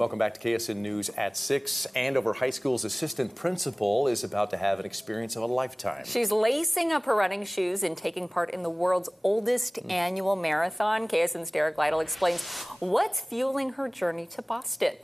Welcome back to KSN News at 6. Andover High School's assistant principal is about to have an experience of a lifetime. She's lacing up her running shoes and taking part in the world's oldest mm. annual marathon. KSN's Derek Lytle explains what's fueling her journey to Boston.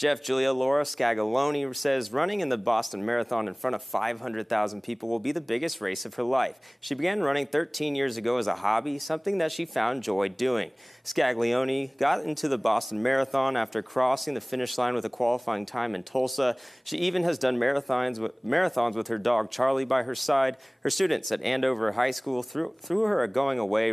Jeff Julia Laura Scaglione says running in the Boston Marathon in front of 500,000 people will be the biggest race of her life. She began running 13 years ago as a hobby, something that she found joy doing. Scaglione got into the Boston Marathon after crossing the finish line with a qualifying time in Tulsa. She even has done marathons with, marathons with her dog Charlie by her side. Her students at Andover High School threw, threw her a going away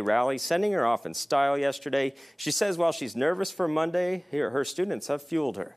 rally, sending her off in style yesterday. She says while she's nervous for Monday, her students have fueled her.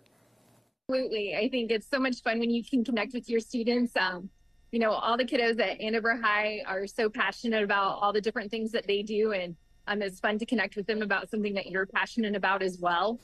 Absolutely. I think it's so much fun when you can connect with your students. Um, you know, all the kiddos at Andover High are so passionate about all the different things that they do, and um, it's fun to connect with them about something that you're passionate about as well.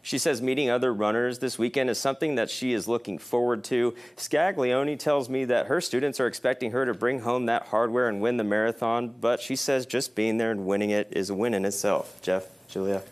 She says meeting other runners this weekend is something that she is looking forward to. Scaglione tells me that her students are expecting her to bring home that hardware and win the marathon, but she says just being there and winning it is a win in itself. Jeff, Julia.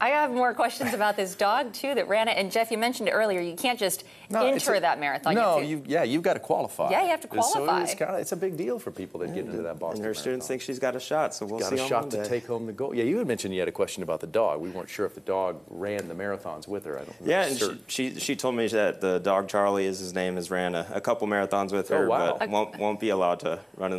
I have more questions about this dog too that ran it. And Jeff, you mentioned it earlier. You can't just no, enter a, that marathon. No, you, you, yeah, you've got to qualify. Yeah, you have to qualify. So it's, kinda, it's a big deal for people that yeah. get into that Boston. And her marathon. students think she's got a shot, so we'll got see. Got a shot to take home the gold. Yeah, you had mentioned you had a question about the dog. We weren't sure if the dog ran the marathons with her. I don't. Yeah, and she, she, she told me that the dog Charlie is his name has ran a, a couple marathons with oh, her, oh, wow. but won't won't be allowed to run in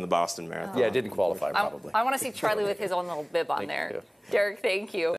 the Boston Marathon. Yeah, didn't qualify probably. I, I want to see Charlie with his own little bib on there. Derek, thank you.